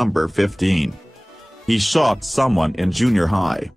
Number 15. He shot someone in junior high.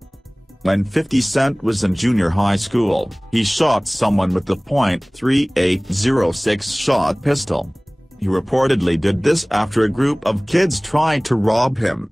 When 50 Cent was in junior high school, he shot someone with the .3806 shot pistol. He reportedly did this after a group of kids tried to rob him.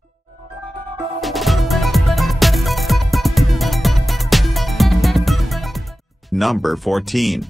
Number 14.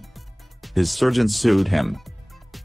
His surgeon sued him.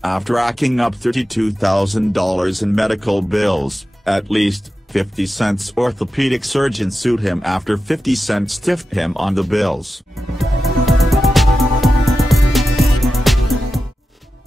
After racking up $32,000 in medical bills, at least 50 Cent's orthopedic surgeon sued him after 50 Cent stiffed him on the bills.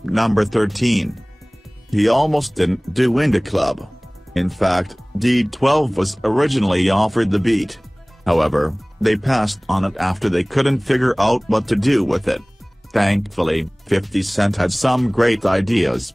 Number 13. He almost didn't do In da Club. In fact, D12 was originally offered the beat. However, they passed on it after they couldn't figure out what to do with it. Thankfully, 50 Cent had some great ideas.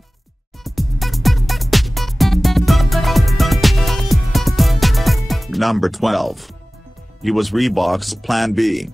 Number 12. He was Reebok's Plan B.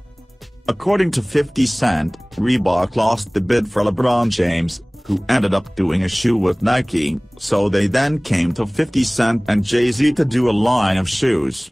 According to 50 Cent, Reebok lost the bid for LeBron James, who ended up doing a shoe with Nike, so they then came to 50 Cent and Jay-Z to do a line of shoes.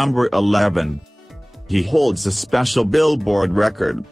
Number 11. He holds a special Billboard record.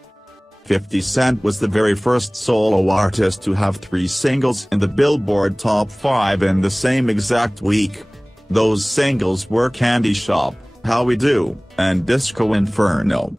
50 Cent was the very first solo artist to have three singles in the Billboard Top 5 in the same exact week. Those singles were Candy Shop, How We Do, and Disco Inferno.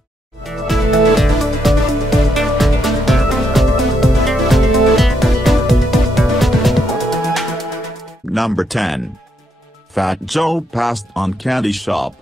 Number 10. Fat Joe passed on Candy Shop.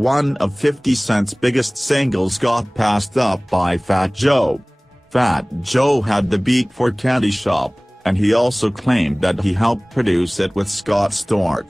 One of 50 Cent's biggest singles got passed up by Fat Joe. Fat Joe had the beat for Candy Shop, and he also claimed that he helped produce it with Scott Storch.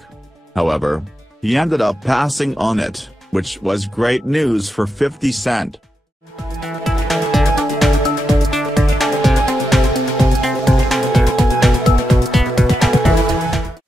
However, he ended up passing on it, which was great news for 50 Cent.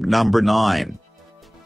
Number 9.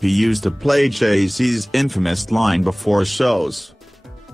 He used to play Jay-Z's infamous line before shows.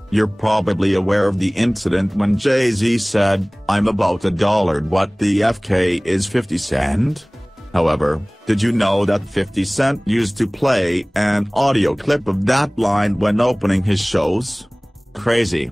You're probably aware of the incident when Jay-Z said, I'm about a dollar what the FK is 50 cent? However, did you know that 50 Cent used to play an audio clip of that line when opening his shows? Crazy.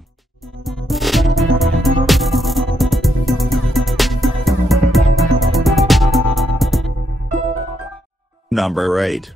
Number 8.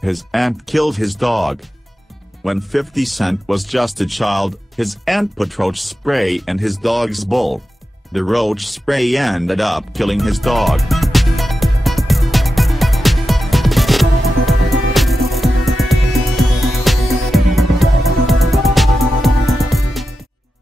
His aunt killed his dog. When 50 Cent was just a child, his aunt put roach spray in his dog's bowl. The roach spray ended up killing his dog.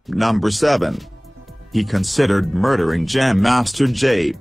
Number 7. He considered murdering Jam Master Jay.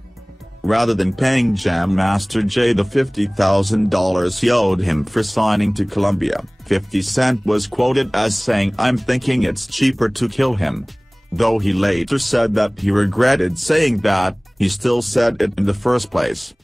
Rather than paying Jam Master Jay the $50,000 he owed him for signing to Columbia, 50 Cent was quoted as saying I'm thinking it's cheaper to kill him. Though he later said that he regretted saying that, he still said it in the first place.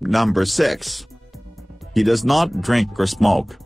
Number 6. He does not drink or smoke.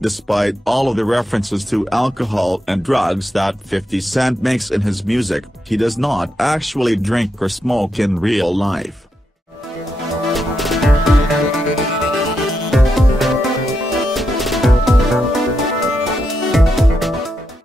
Despite all of the references to alcohol and drugs that 50 Cent makes in his music, he does not actually drink or smoke in real life.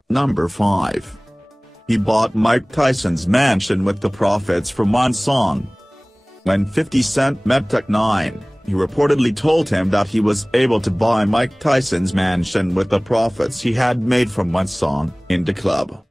Number 5. He bought Mike Tyson's mansion with the profits from one song. When 50 Cent met Tech N9ne, he reportedly told him that he was able to buy Mike Tyson's mansion with the profits he had made from one song, In da Club.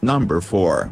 Number 4.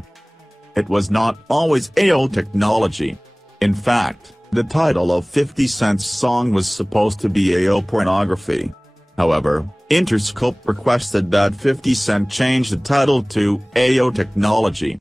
It was not always Ayo technology. In fact, the title of 50 Cent's song was supposed to be Ayo pornography. However, Interscope requested that 50 Cent change the title to Ayo Technology.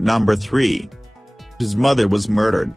Number 3. His mother was murdered.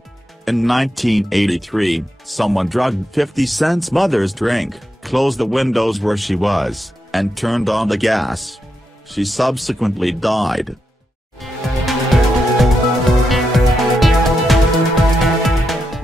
In 1983, someone drugged 50 Cent's mother's drink, closed the windows where she was, and turned on the gas. She subsequently died.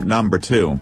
Number 2.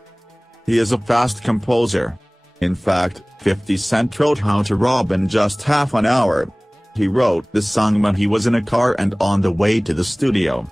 He is a fast composer. In fact, 50 Cent wrote How to Rob in just half an hour, he wrote the song when he was in a car and on the way to the studio.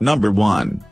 Number 1.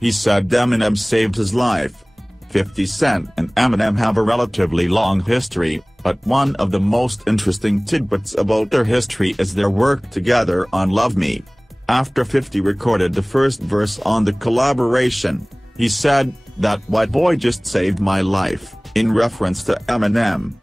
He said Eminem saved his life. 50 Cent and Eminem have a relatively long history, but one of the most interesting tidbits about their history is their work together on Love Me. After 50 recorded the first verse on the collaboration, he said, that white boy just saved my life, in reference to Eminem.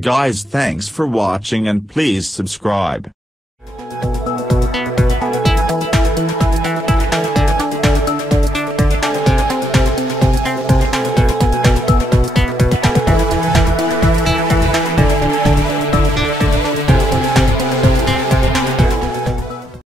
Guys thanks for watching and please subscribe.